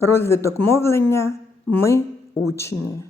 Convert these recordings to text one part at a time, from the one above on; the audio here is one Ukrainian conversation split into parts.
Розвиток мовлення Ми учні.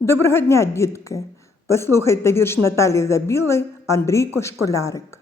Доброго дня, дітки! Послухайте вірш Наталі Забілої Андрійко Школярик.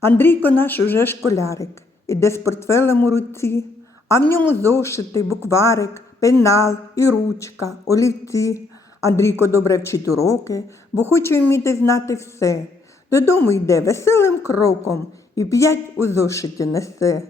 Андрійко наш уже школярик, іде з портфелем у руці, а в ньому зошити, букварик, пенал і ручка, олівці. Андрійко добре вчить уроки, бо хоче вміти знати все. Додому йде веселим кроком і п'ять у зошиті несе.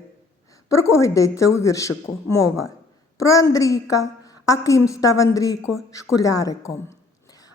Про кого йдеться у віршику мова? Про Андрійка. А ким став Андрійко? Школяриком.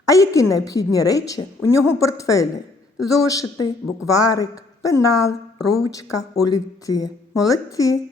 А які необхідні речі у нього в портфелі? Зошити, букварик, пенал, ручка, олівці. Молодці.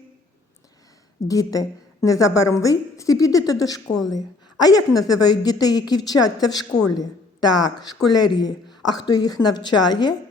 Діти, незабаром ви всі підете до школи. А як називають дітей, які вчаться в школі? Так, школярі. А хто їх навчає?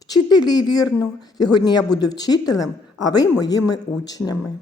Вчителі, вірно. Сьогодні я буду вчителем, а ви моїми учнями.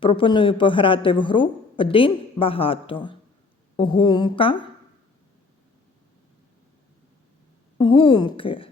Пропоную пограти в гру один багато. Гумка. Гумки.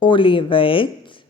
Олівець.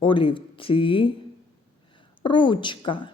Олівці. Ручка.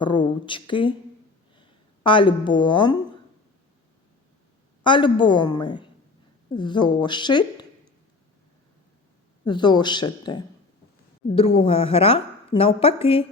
Ручки. Альбом. Альбоми. Зошит. Зошити. Друга гра навпаки.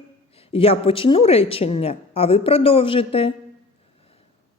Я почну речення, а ви продовжите.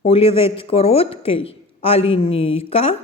Олівець короткий, а лінійка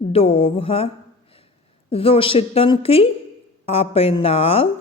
довга. Зошит тонкий, а пенал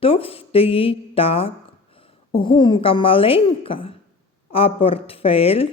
товстий, так. Гумка маленька, а портфель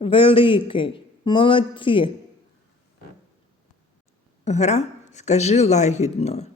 великий. Молодці. Гра скажи лагідно.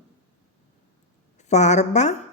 Фарба,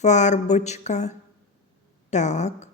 фарбочка. Так.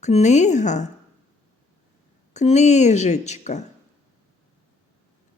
Книга, книжечка.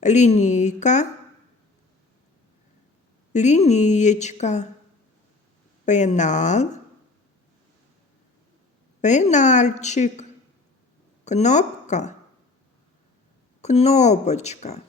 Лінійка, лінієчка. Пенал, пенальчик. Кнопка, кнопочка.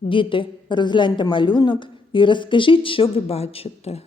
Діти, розгляньте малюнок і розкажіть, що ви бачите.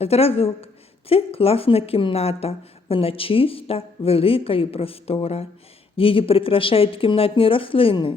Зразок. Це класна кімната. Вона чиста, велика і простора. Її прикрашають кімнатні рослини.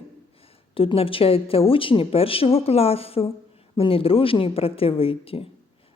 Тут навчаються учні першого класу. Вони дружні і працьовиті.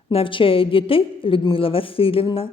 Навчає дітей Людмила Васильівна.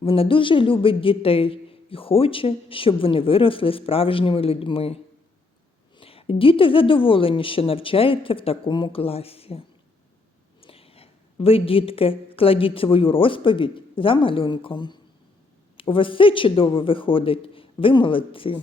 Вона дуже любить дітей і хоче, щоб вони виросли справжніми людьми. Діти задоволені, що навчаються в такому класі. Ви, дітки, кладіть свою розповідь за малюнком. У вас все чудово виходить, ви молодці.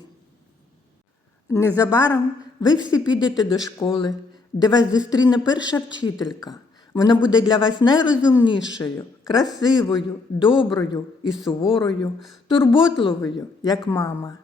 Незабаром ви всі підете до школи, де вас зустріне перша вчителька. Вона буде для вас найрозумнішою, красивою, доброю і суворою, турботливою, як мама.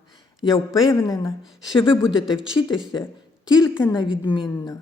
Я впевнена, що ви будете вчитися тільки на відмінно.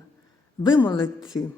Ви молодці.